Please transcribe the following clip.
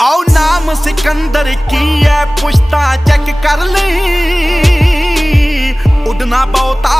ਆਉ ਨਾਮ ਸਿਕੰਦਰ ਕੀ ਐ? ਪੁਸ਼ਤਾ ਚੈੱਕ ਕਰ ਲਈ। ਉਡਨਾ ਬਹੁਤਾ